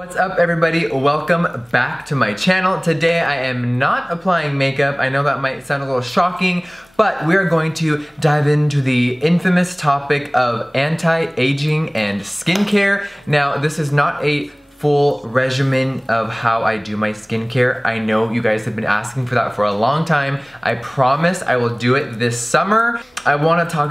What's up everybody? Welcome back to my channel. Today I am not applying makeup. I know that might sound a little shocking, but we are going to dive into the infamous topic of anti-aging and skincare. Now, this is not a full regimen of how I do my skincare. I know you guys have been asking for that for a long time. I promise I will do it this summer. I wanna talk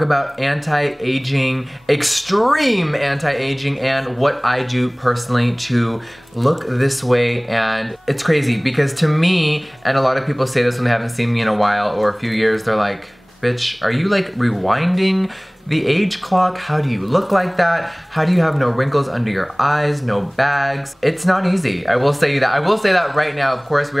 about anti-aging, extreme anti-aging, and what I do personally to look this way. And it's crazy because to me, and a lot of people say this when they haven't seen me in a while or a few years, they're like, bitch, are you like rewinding the age clock? How do you look like that? How do you have no wrinkles under your eyes, no bags? It's not easy. I will say that. I will say that right now. Of course, we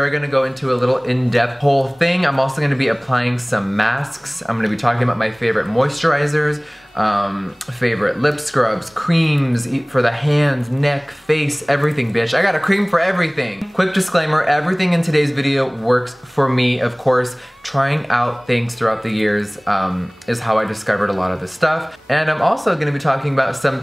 are gonna go into a little in-depth whole thing. I'm also gonna be applying some masks. I'm gonna be talking about my favorite moisturizers, um, favorite lip scrubs, creams for the hands, neck, face, everything, bitch. I got a cream for everything. Quick disclaimer, everything in today's video works for me. Of course, trying out things throughout the years um, is how I discovered a lot of this stuff. And I'm also gonna be talking about some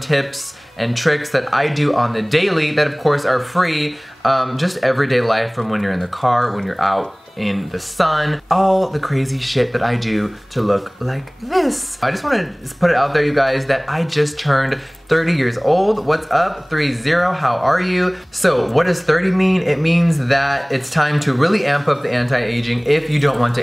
tips and tricks that I do on the daily that of course are free, um, just everyday life from when you're in the car, when you're out in the sun, all the crazy shit that I do to look like this. I just wanna put it out there, you guys, that I just turned 30 years old. What's up? 3-0, how are you? So what does 30 mean? It means that it's time to really amp up the anti-aging if you don't want to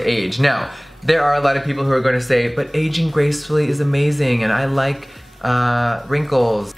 age. Now, there are a lot of people who are gonna say, but aging gracefully is amazing and I like uh, wrinkles.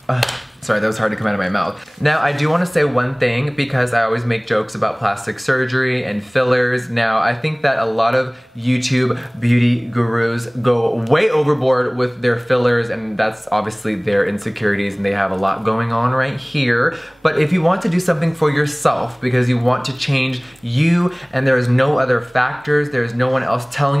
Uh, Sorry, that was hard to come out of my mouth. Now, I do wanna say one thing because I always make jokes about plastic surgery and fillers. Now, I think that a lot of YouTube beauty gurus go way overboard with their fillers and that's obviously their insecurities and they have a lot going on right here. But if you want to do something for yourself because you want to change you and there is no other factors, there's no one else telling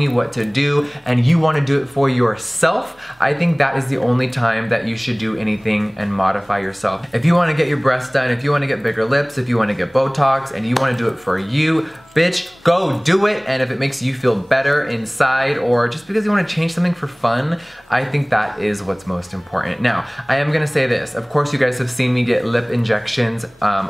you what to do and you wanna do it for yourself, I think that is the only time that you should do anything and modify yourself. If you wanna get your breasts done, if you wanna get bigger lips, if you wanna get Botox, and you wanna do it for you, bitch, go do it. And if it makes you feel better inside or just because you wanna change something for fun, I think that is what's most important. Now, I am gonna say this. Of course, you guys have seen me get lip injections um,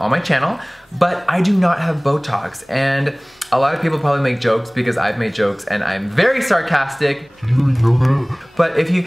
on my channel, but I do not have Botox. And a lot of people probably make jokes because I've made jokes and I'm very sarcastic. But if you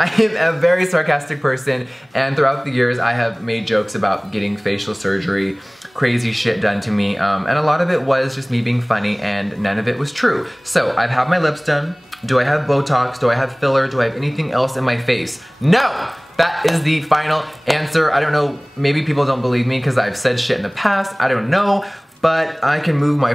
I am a very sarcastic person and throughout the years I have made jokes about getting facial surgery, crazy shit done to me, um, and a lot of it was just me being funny and none of it was true. So I've had my lips done. Do I have Botox? Do I have filler? Do I have anything else in my face? No! That is the final answer. I don't know, maybe people don't believe me because I've said shit in the past. I don't know, but I can move my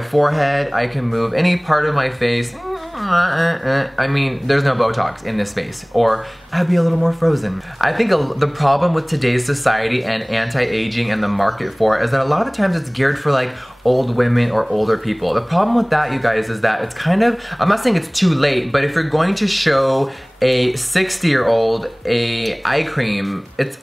forehead. I can move any part of my face. I mean, there's no Botox in this face, or I'd be a little more frozen. I think the problem with today's society and anti-aging and the market for it is that a lot of times it's geared for like old women or older people. The problem with that, you guys, is that it's kind of, I'm not saying it's too late, but if you're going to show a 60 year old a eye cream, it's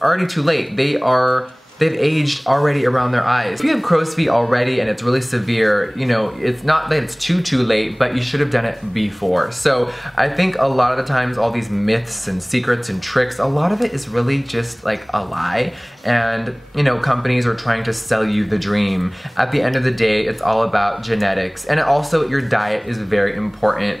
already too late. They are they've aged already around their eyes. If you have crow's feet already and it's really severe, you know, it's not that it's too, too late, but you should have done it before. So I think a lot of the times all these myths and secrets and tricks, a lot of it is really just like a lie. And, you know, companies are trying to sell you the dream. At the end of the day, it's all about genetics. And also your diet is very important.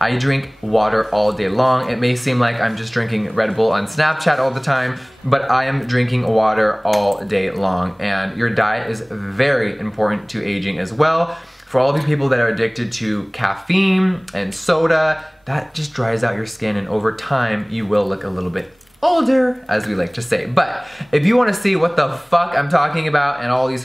I drink water all day long. It may seem like I'm just drinking Red Bull on Snapchat all the time, but I am drinking water all day long. And your diet is very important to aging as well. For all of you people that are addicted to caffeine and soda, that just dries out your skin and over time you will look a little bit older, as we like to say. But if you wanna see what the fuck I'm talking about and all these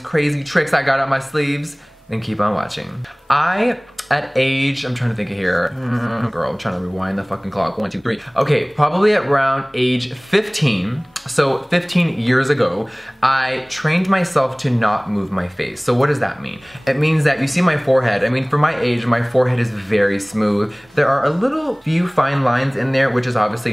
crazy tricks I got up my sleeves, then keep on watching. I at age, I'm trying to think of here. Mm, girl, I'm trying to rewind the fucking clock. One, two, three. Okay, probably at around age 15. So 15 years ago, I trained myself to not move my face. So what does that mean? It means that you see my forehead. I mean, for my age, my forehead is very smooth. There are a little few fine lines in there, which is obviously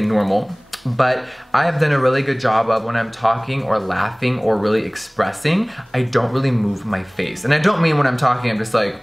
normal but I have done a really good job of when I'm talking or laughing or really expressing, I don't really move my face. And I don't mean when I'm talking, I'm just like,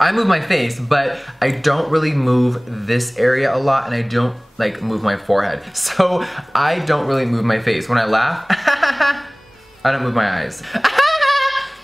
I move my face, but I don't really move this area a lot and I don't like move my forehead. So I don't really move my face. When I laugh, I don't move my eyes.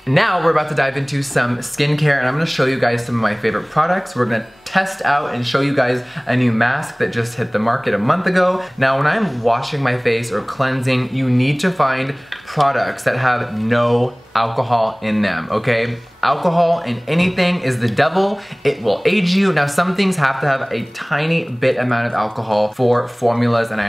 Now we're about to dive into some skincare and I'm gonna show you guys some of my favorite products. We're gonna test out and show you guys a new mask that just hit the market a month ago. Now when I'm washing my face or cleansing, you need to find products that have no alcohol in them, okay? Alcohol in anything is the devil. It will age you. Now, some things have to have a tiny bit amount of alcohol for formulas, and I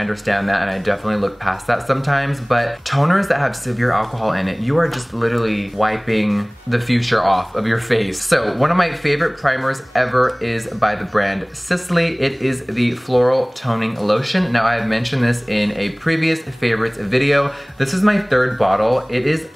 understand that, and I definitely look past that sometimes, but toners that have severe alcohol in it, you are just literally wiping the future off of your face. So, one of my favorite primers ever is by the brand Sisley. It is the Floral Toning Lotion. Now, I have mentioned this in a previous favorites video. This is my third bottle. It is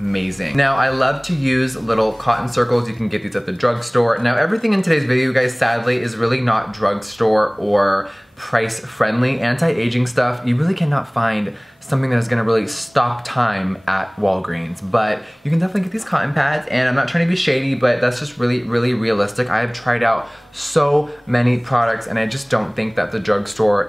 amazing. Now, I love to use little cotton circles. You can get these at the drugstore. Now, everything in today's video, you guys, sadly, is really not drugstore or price friendly anti-aging stuff. You really cannot find something that is gonna really stop time at Walgreens. But you can definitely get these cotton pads and I'm not trying to be shady, but that's just really, really realistic. I have tried out so many products and I just don't think that the drugstore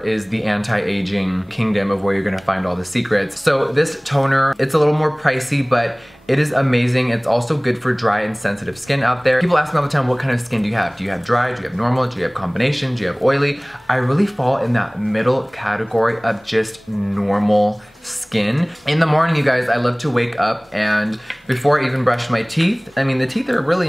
is the anti-aging kingdom of where you're gonna find all the secrets. So this toner, it's a little more pricey, but it is amazing. It's also good for dry and sensitive skin out there. People ask me all the time, what kind of skin do you have? Do you have dry? Do you have normal? Do you have combination? Do you have oily? I really fall in that middle category of just normal skin. In the morning, you guys, I love to wake up and before I even brush my teeth, I mean, the teeth are really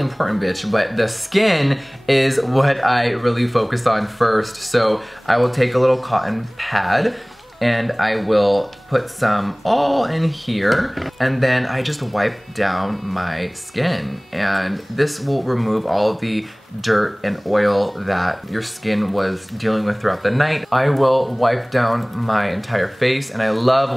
important, bitch, but the skin is what I really focus on first. So I will take a little cotton pad and I will put some all in here and then I just wipe down my skin. And this will remove all of the dirt and oil that your skin was dealing with throughout the night. I will wipe down my entire face and I love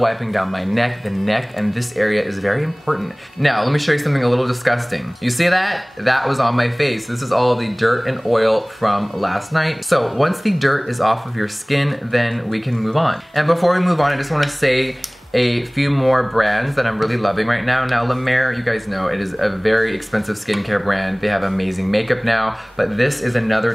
wiping down my neck. The neck and this area is very important. Now, let me show you something a little disgusting. You see that? That was on my face. This is all the dirt and oil from last night. So once the dirt is off of your skin, then we can move on. And before we move on, I just wanna say a few more brands that I'm really loving right now. Now, La Mer, you guys know, it is a very expensive skincare brand. They have amazing makeup now, but this is another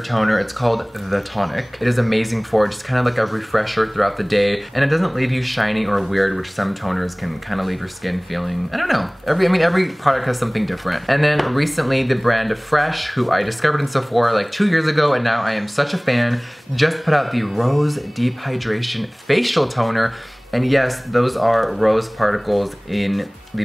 toner. It's called The Tonic. It is amazing for just kind of like a refresher throughout the day, and it doesn't leave you shiny or weird, which some toners can kind of leave your skin feeling, I don't know. Every, I mean, every product has something different. And then recently, the brand Fresh, who I discovered in Sephora like two years ago, and now I am such a fan, just put out the Rose Deep Hydration Facial Toner, and yes, those are rose particles in the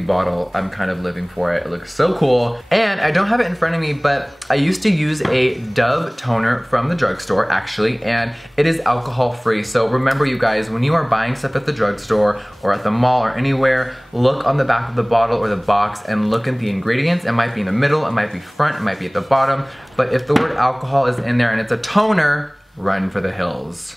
bottle. I'm kind of living for it. It looks so cool. And I don't have it in front of me, but I used to use a Dove toner from the drugstore actually, and it is alcohol free. So remember you guys, when you are buying stuff at the drugstore or at the mall or anywhere, look on the back of the bottle or the box and look at the ingredients. It might be in the middle, it might be front, it might be at the bottom, but if the word alcohol is in there and it's a toner, run for the hills.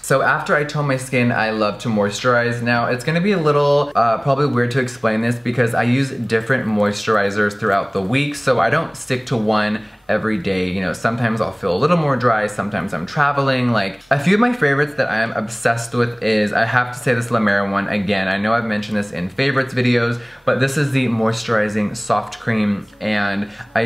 So after I tone my skin, I love to moisturize. Now, it's gonna be a little uh, probably weird to explain this because I use different moisturizers throughout the week, so I don't stick to one every day. You know, sometimes I'll feel a little more dry, sometimes I'm traveling. Like, a few of my favorites that I am obsessed with is, I have to say this La Mer one again. I know I've mentioned this in favorites videos, but this is the moisturizing soft cream, and I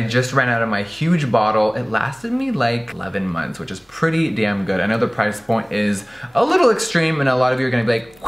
just ran out of my huge bottle. It lasted me like 11 months, which is pretty damn good. I know the price point is a little extreme, and a lot of you are gonna be like,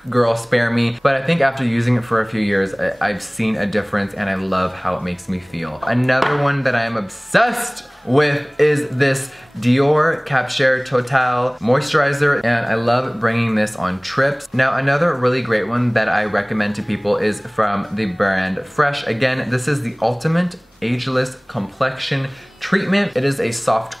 girl spare me but I think after using it for a few years I have seen a difference and I love how it makes me feel. Another one that I am obsessed with is this Dior Capture Totale Moisturizer and I love bringing this on trips. Now another really great one that I recommend to people is from the brand Fresh. Again, this is the Ultimate Ageless Complexion treatment. It is a soft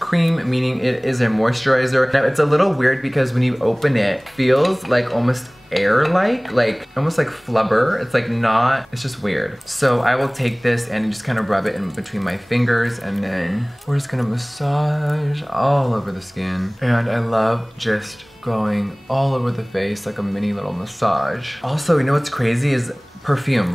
cream, meaning it is a moisturizer. Now it's a little weird because when you open it, it feels like almost air-like, like almost like flubber. It's like not, it's just weird. So I will take this and just kind of rub it in between my fingers and then we're just gonna massage all over the skin. And I love just going all over the face like a mini little massage. Also, you know what's crazy is perfume,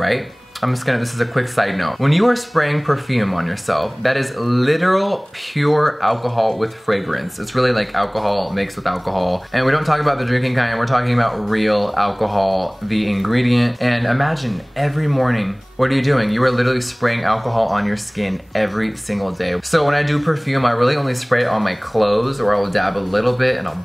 right? I'm just gonna, this is a quick side note. When you are spraying perfume on yourself, that is literal pure alcohol with fragrance. It's really like alcohol mixed with alcohol. And we don't talk about the drinking kind, we're talking about real alcohol, the ingredient. And imagine every morning what are you doing? You are literally spraying alcohol on your skin every single day. So when I do perfume, I really only spray it on my clothes or I'll dab a little bit and I'll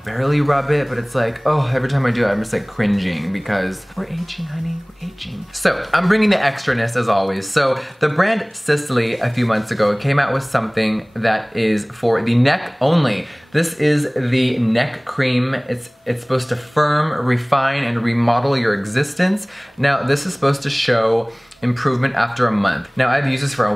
barely rub it, but it's like, oh, every time I do it, I'm just like cringing because we're aging, honey, we're aging. So I'm bringing the extraness as always. So the brand Sisley a few months ago came out with something that is for the neck only. This is the neck cream. It's, it's supposed to firm, refine, and remodel your existence. Now, this is supposed to show improvement after a month. Now I've used this for a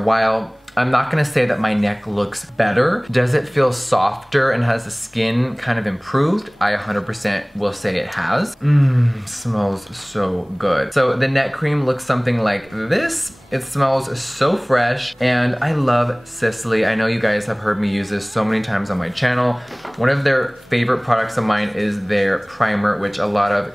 while. I'm not gonna say that my neck looks better. Does it feel softer and has the skin kind of improved? I 100% will say it has. Mmm, smells so good. So the neck cream looks something like this. It smells so fresh and I love Sisley. I know you guys have heard me use this so many times on my channel. One of their favorite products of mine is their primer, which a lot of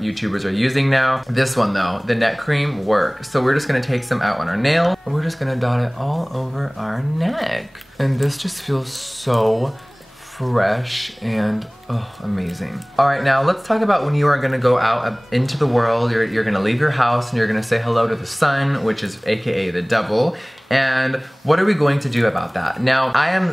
YouTubers are using now. This one though, the neck cream works. So we're just gonna take some out on our nail and we're just gonna dot it all over our neck. And this just feels so fresh and oh, amazing. All right, now let's talk about when you are gonna go out uh, into the world, you're, you're gonna leave your house and you're gonna say hello to the sun, which is AKA the devil, and what are we going to do about that? Now, I am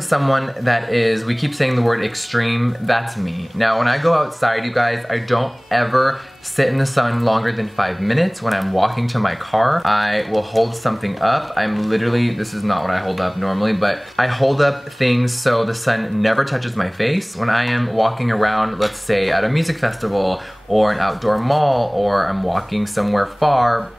someone that is, we keep saying the word extreme, that's me. Now, when I go outside, you guys, I don't ever sit in the sun longer than five minutes. When I'm walking to my car, I will hold something up. I'm literally, this is not what I hold up normally, but I hold up things so the sun never touches my face. When I am walking around, let's say at a music festival or an outdoor mall, or I'm walking somewhere far,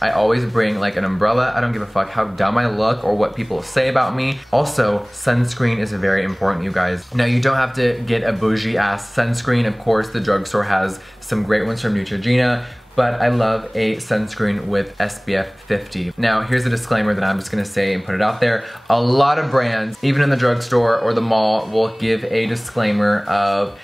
I always bring like an umbrella. I don't give a fuck how dumb I look or what people say about me. Also, sunscreen is very important, you guys. Now, you don't have to get a bougie ass sunscreen. Of course, the drugstore has some great ones from Neutrogena but I love a sunscreen with SPF 50. Now, here's a disclaimer that I'm just gonna say and put it out there. A lot of brands, even in the drugstore or the mall, will give a disclaimer of,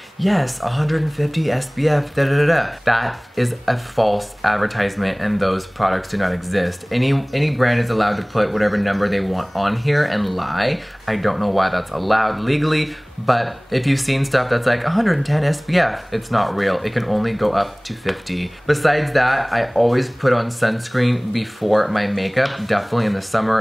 yes, 150 SPF, da da da da. That is a false advertisement and those products do not exist. Any, any brand is allowed to put whatever number they want on here and lie. I don't know why that's allowed legally, but if you've seen stuff that's like 110 SPF, it's not real. It can only go up to 50. Besides that, I always put on sunscreen before my makeup, definitely in the summer,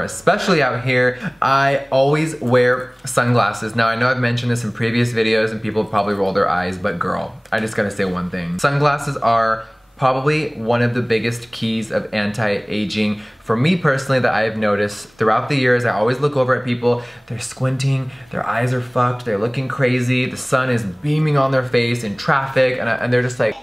especially out here. I always wear sunglasses. Now I know I've mentioned this in previous videos and people probably roll their eyes, but girl, I just gotta say one thing. Sunglasses are probably one of the biggest keys of anti-aging for me personally that I've noticed throughout the years. I always look over at people, they're squinting, their eyes are fucked, they're looking crazy, the sun is beaming on their face in traffic, and, I, and they're just like,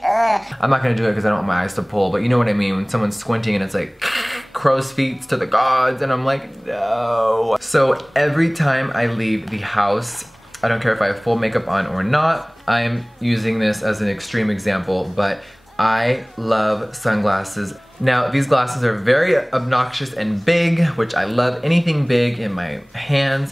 ah. I'm not gonna do it because I don't want my eyes to pull, but you know what I mean, when someone's squinting and it's like, crow's feet to the gods, and I'm like, no. So every time I leave the house, I don't care if I have full makeup on or not, I'm using this as an extreme example, but I love sunglasses. Now, these glasses are very obnoxious and big, which I love anything big in my hands,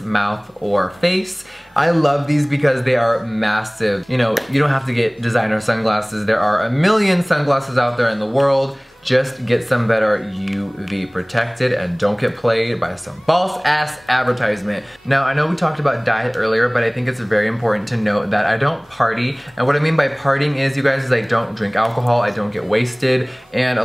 mouth, or face. I love these because they are massive. You know, you don't have to get designer sunglasses. There are a million sunglasses out there in the world. Just get some that are UV protected and don't get played by some false ass advertisement. Now, I know we talked about diet earlier, but I think it's very important to note that I don't party. And what I mean by partying is, you guys, is I don't drink alcohol, I don't get wasted. And a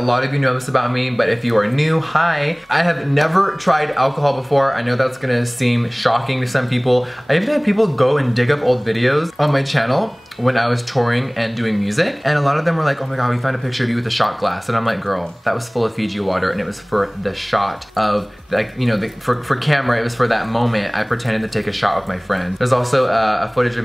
lot of you know this about me, but if you are new, hi. I have never tried alcohol before. I know that's gonna seem shocking to some people. I even had people go and dig up old videos on my channel when I was touring and doing music. And a lot of them were like, oh my God, we found a picture of you with a shot glass. And I'm like, girl, that was full of Fiji water and it was for the shot of like, you know, the, for, for camera, it was for that moment. I pretended to take a shot with my friend. There's also uh, a footage of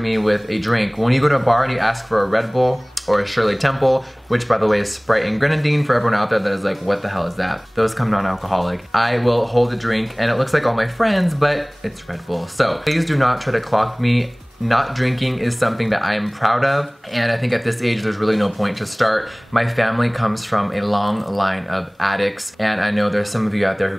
me with a drink. When you go to a bar and you ask for a Red Bull, or a Shirley Temple, which by the way is Sprite and Grenadine for everyone out there that is like, what the hell is that? Those come non-alcoholic. I will hold a drink and it looks like all my friends, but it's Red Bull. So please do not try to clock me not drinking is something that I am proud of, and I think at this age there's really no point to start. My family comes from a long line of addicts, and I know there's some of you out there who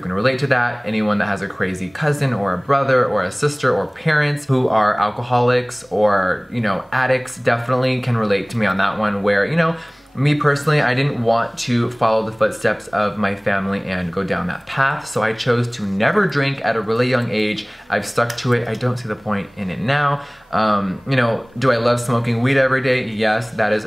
can relate to that. Anyone that has a crazy cousin or a brother or a sister or parents who are alcoholics or, you know, addicts definitely can relate to me on that one where, you know, Me personally, I didn't want to follow the footsteps of my family and go down that path, so I chose to never drink at a really young age. I've stuck to it. I don't see the point in it now. Um, you know, do I love smoking weed every day? Yes, that is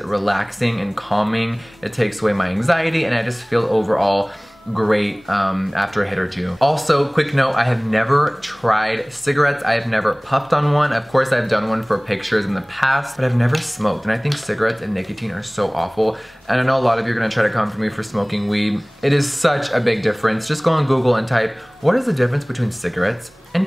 relaxing and calming. It takes away my anxiety and I just feel overall great um, after a hit or two. Also, quick note, I have never tried cigarettes. I have never puffed on one. Of course, I've done one for pictures in the past, but I've never smoked. And I think cigarettes and nicotine are so awful. And I know a lot of you are gonna try to come for me for smoking weed. It is such a big difference. Just go on Google and type, what is the difference between cigarettes and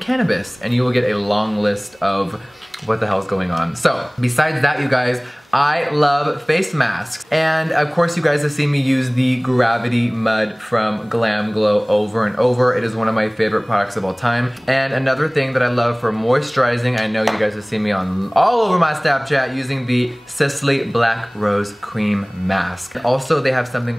cannabis? And you will get a long list of what the hell is going on. So, besides that, you guys, I love face masks. And of course you guys have seen me use the Gravity Mud from GlamGlow over and over. It is one of my favorite products of all time. And another thing that I love for moisturizing, I know you guys have seen me on all over my Snapchat using the Sisley Black Rose Cream Mask. Also, they have something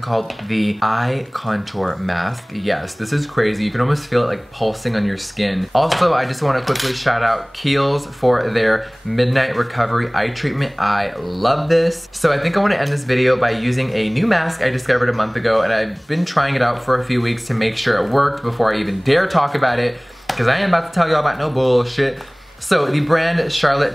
called the Eye Contour Mask. Yes, this is crazy. You can almost feel it like pulsing on your skin. Also, I just wanna quickly shout out Kiehl's for their Midnight Recovery Eye Treatment. I love this. So I think I wanna end this video by using a new mask I discovered a month ago and I've been trying it out for a few weeks to make sure it worked before I even dare talk about it because I am about to tell y'all about no bullshit. So the brand Charlotte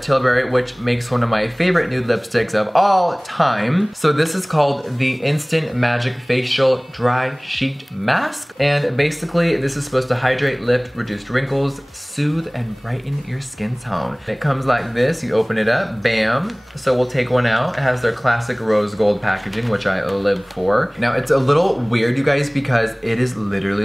Tilbury, which makes one of my favorite nude lipsticks of all time. So this is called the Instant Magic Facial Dry Sheet Mask. And basically this is supposed to hydrate, lift, reduce wrinkles, soothe, and brighten your skin tone. It comes like this, you open it up, bam. So we'll take one out. It has their classic rose gold packaging, which I live for. Now it's a little weird, you guys, because it is literally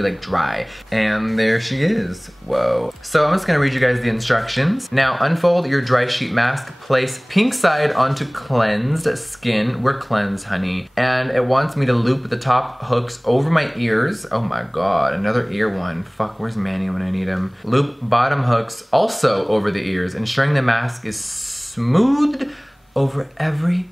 like dry. And there she is, whoa. So I'm just gonna read you guys the instructions. Now unfold your dry sheet mask, place pink side onto cleansed skin. We're cleansed, honey. And it wants me to loop the top hooks over my ears. Oh my God, another ear one. Fuck, where's Manny when I need him? Loop bottom hooks also over the ears, ensuring the mask is smoothed over every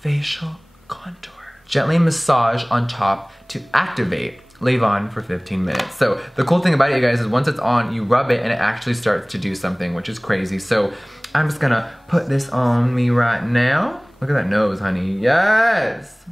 facial contour. Gently massage on top to activate leave on for 15 minutes. So the cool thing about it, you guys, is once it's on, you rub it and it actually starts to do something, which is crazy. So I'm just gonna put this on me right now. Look at that nose, honey. Yes!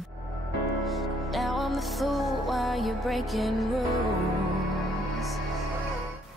Now I'm the fool while you're breaking rules.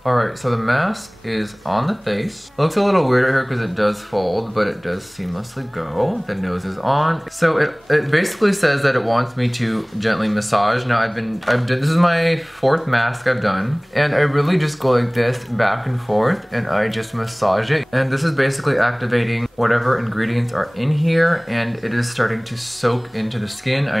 Alright, so the mask is on the face. It looks a little weird here because it does fold, but it does seamlessly go. The nose is on. So it, it basically says that it wants me to gently massage. Now I've been, I've done, this is my fourth mask I've done. And I really just go like this back and forth and I just massage it. And this is basically activating whatever ingredients are in here and it is starting to soak into the skin. I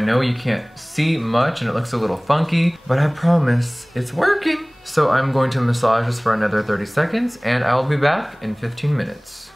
know you can't see much and it looks a little funky, but I promise it's working. So I'm going to massage this for another 30 seconds and I'll be back in 15 minutes.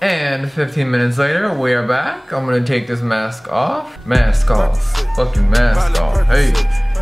And 15 minutes later, we are back. I'm gonna take this mask off. Mask off. Fucking mask off. Hey,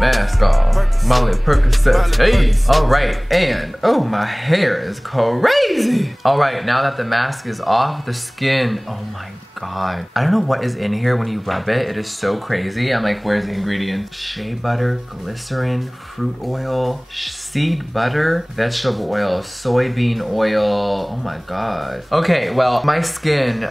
mask off. Molly Percocet. Hey. Alright, and oh, my hair is crazy. Alright, now that the mask is off, the skin, oh my god. I don't know what is in here when you rub it. It is so crazy. I'm like, where's the ingredients? Shea butter, glycerin, fruit oil, seed butter, vegetable oil, soybean oil. Oh my god. Okay, well, my skin,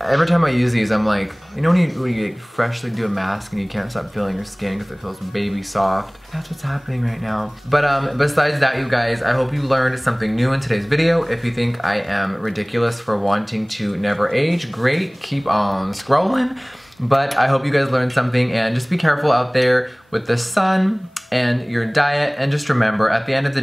every time I use these, I'm like, you know when you, when you freshly do a mask and you can't stop feeling your skin because it feels baby soft? That's what's happening right now. But um, besides that, you guys, I hope you learned something new in today's video. If you think I am ridiculous for wanting to never age, great, keep on scrolling. But I hope you guys learned something and just be careful out there with the sun and your diet. And just remember, at the end of the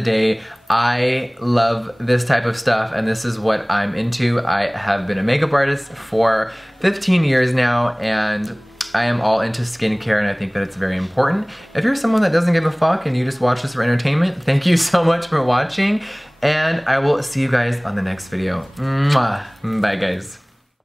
day, I love this type of stuff and this is what I'm into. I have been a makeup artist for 15 years now and I am all into skincare and I think that it's very important. If you're someone that doesn't give a fuck and you just watch this for entertainment, thank you so much for watching and I will see you guys on the next video. Mwah. Bye guys.